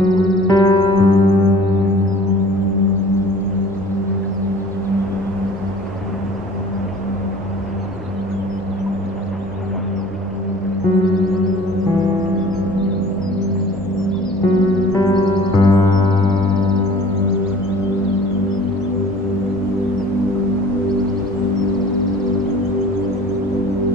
thank mm -hmm. you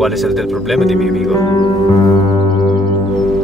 ¿Cuál es el del problema de mi amigo?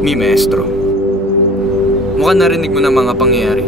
Mi maestro. Mukhang narinig mo na mga pangyayari.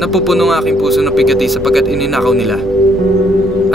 Napupuno ang aking puso ng pigati sapagkat ininakaw nila.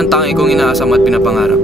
Ang tangi kong inaasam at pinapangarap.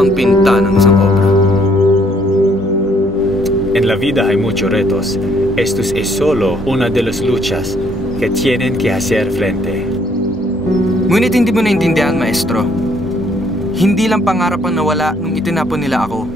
Ang pinta ng isang obra. En la vida hay muchos retos. Esto es solo una de las luchas que tienen que hacer frente. Ngunit hindi mo naintindihan, maestro. Hindi lang pangarap ang nawala nung itinapon nila ako.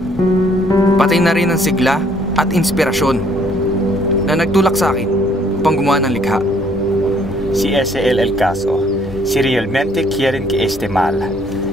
Pati na rin ang sigla at inspirasyon na nagtulak sa akin upang gumawa ng likha. Si ese es el caso, si realmente quieren que esté mal,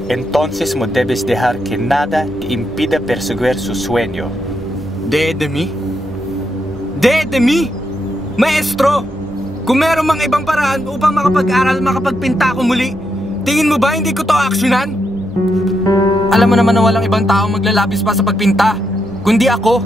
entonces no debes dejar que nada te impida perseguir su sueño. De de mi? De de mi? Maestro! Kung meron mang ibang paraan upang makapag-aral, makapagpinta ako muli, tingin mo ba hindi ko to aksyonan? Alam mo naman na walang ibang tao maglalabis pa sa pagpinta, kundi ako.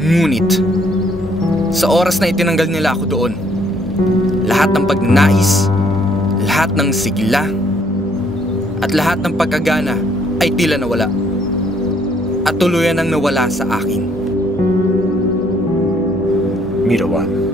Ngunit, sa oras na itinanggal nila ako doon, lahat ng pagnanais, lahat ng sigla, at lahat ng pagkagana ay tila nawala. At tuluyan ang nawala sa akin. Mira, Juan.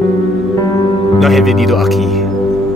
No he venido aquí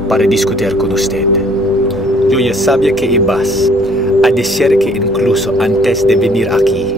para discutir con usted. Yo ya sabía que ibas a decir que incluso antes de venir aquí.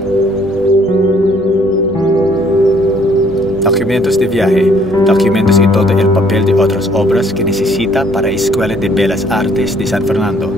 Documentos de viaje, documentos y todo el papel de otras obras que necesita para Escuela de Bellas Artes de San Fernando.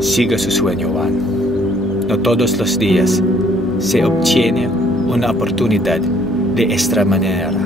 Siga su sueño, Juan. No todos los días se obtiene una oportunidad de esta manera.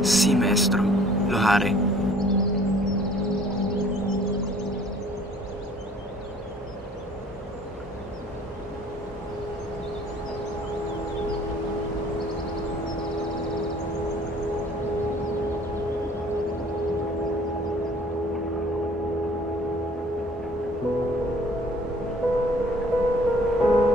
Si, maestro. Lohare.